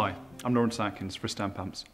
Hi, I'm Lawrence Atkins Fristam Pumps.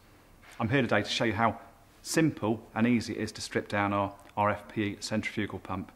I'm here today to show you how simple and easy it is to strip down our RFPE centrifugal pump.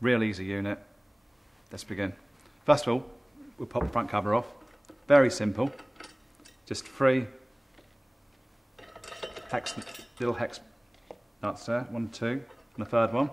Real easy unit. Let's begin. First of all, we'll pop the front cover off. Very simple. Just three hex, little hex nuts there. One, two, and a third one.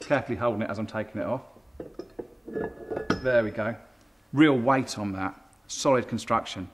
Carefully holding it as I'm taking it off. There we go. Real weight on that. Solid construction.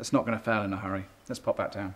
It's not going to fail in a hurry. Let's pop that down.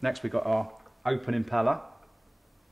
Next we've got our open impeller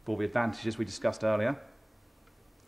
for all the advantages we discussed earlier.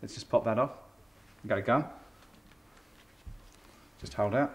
Let's just pop that off. We've got a gun. Just hold out.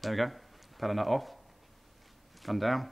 There we go. Impeller nut off. Gun down.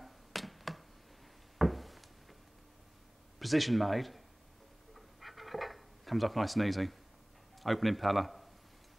Position made. Comes up nice and easy. Open impeller.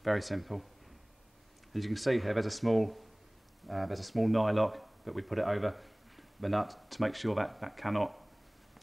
Very simple. As you can see here, there's a small, uh, there's a small nylock that we put it over the nut to make sure that that cannot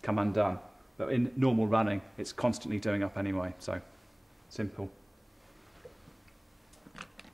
come undone. But in normal running, it's constantly doing up anyway, so simple.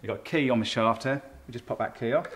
You've got a key on the shaft here. We just pop that key off.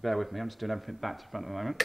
Bear with me, I'm just doing everything back to front at the moment.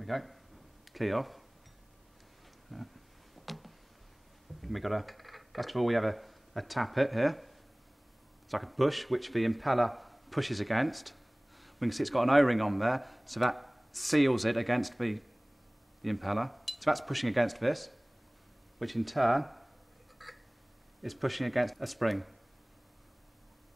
We go. Key off. And we got a, first of all we have a, a tappet here. It's like a bush which the impeller pushes against. We can see it's got an O-ring on there, so that seals it against the, the impeller. So that's pushing against this, which in turn is pushing against a spring.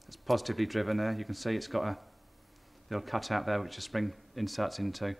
It's positively driven there. You can see it's got a little cutout there which the spring inserts into.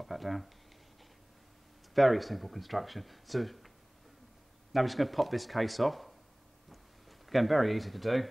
Pop that down. Very simple construction. So now we're just going to pop this case off. Again, very easy to do.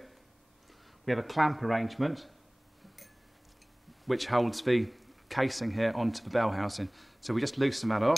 We have a clamp arrangement which holds the casing here onto the bell housing. So we just loosen that off.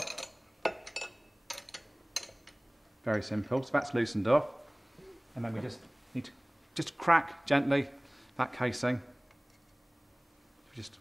Very simple. So that's loosened off. And then we just need to just crack gently that casing. Just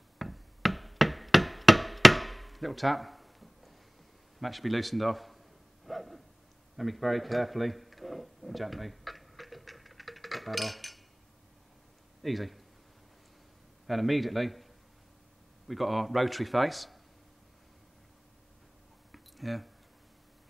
little tap. That should be loosened off. Then we very carefully and gently get that off. Easy. Then immediately we've got our rotary face. Yeah.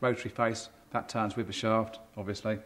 Rotary face, that turns with the shaft, obviously.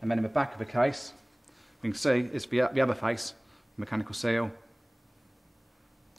And then in the back of the case, we can see is the, the other face, mechanical seal,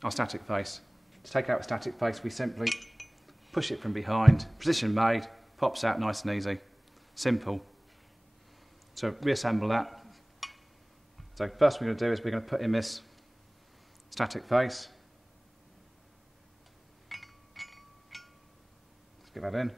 our static face. To take out the static face, we simply push it from behind, position made, pops out nice and easy. Simple. So reassemble that. So first we're going to do is we're going to put in this static face. Let's get that in.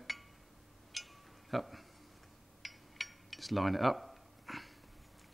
Up. Just line it up.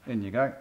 In you go.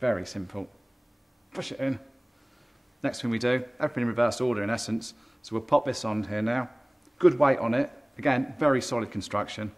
Very simple. Push it in. Next thing we do, everything in reverse order in essence. So we'll pop this on here now. Good weight on it. Again, very solid construction.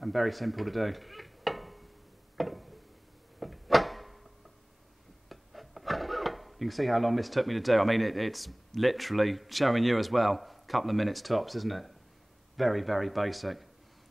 And very simple to do. You can see how long this took me to do. I mean, it, it's literally showing you as well, a couple of minutes tops, isn't it? Very, very basic.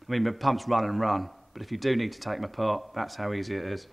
I mean, the pumps run and run, but if you do need to take them apart, that's how easy it is.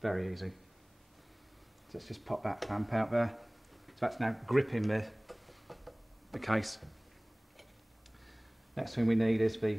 Very easy. Let's just pop that clamp out there. So that's now gripping the, the case. Next thing we need is the,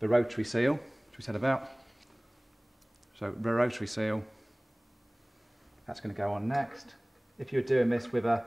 the rotary seal, which we said about. So the rotary seal, that's going to go on next. If you're doing this with a,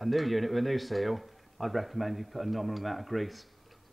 a new unit with a new seal, I'd recommend you put a nominal amount of grease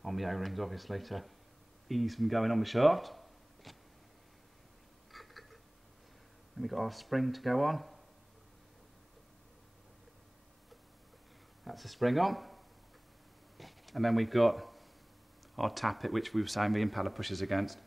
on the O-rings obviously to ease them going on the shaft. And we've got our spring to go on. That's the spring on. And then we've got our tappet, which we were saying the impeller pushes against.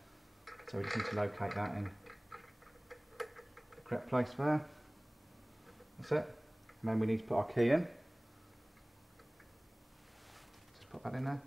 So we just need to locate that in the correct place there. That's it. And then we need to put our key in. Just put that in there.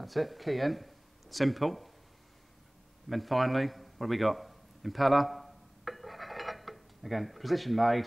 That's it, key in. Simple. And then finally, what have we got? Impeller. Again, position made,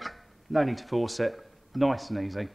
no need to force it, nice and easy.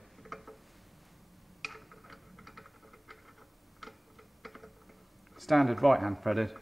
Standard right hand threaded,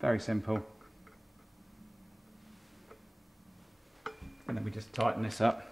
very simple. And then we just tighten this up.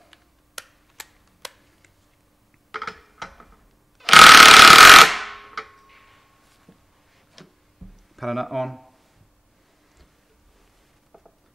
Impeller nut on.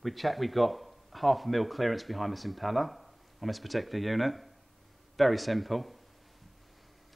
We check we've got half a mil clearance behind this impeller on this particular unit. Very simple.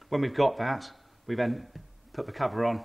When we've got that, we then put the cover on.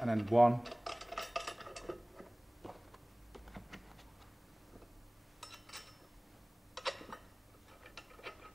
And then one,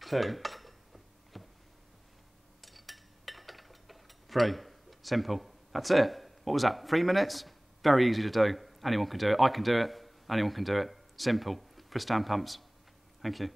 two, three. Simple. That's it. What was that? Three minutes? Very easy to do. Anyone can do it. I can do it. Anyone can do it. Simple. Fristam pumps. Thank you.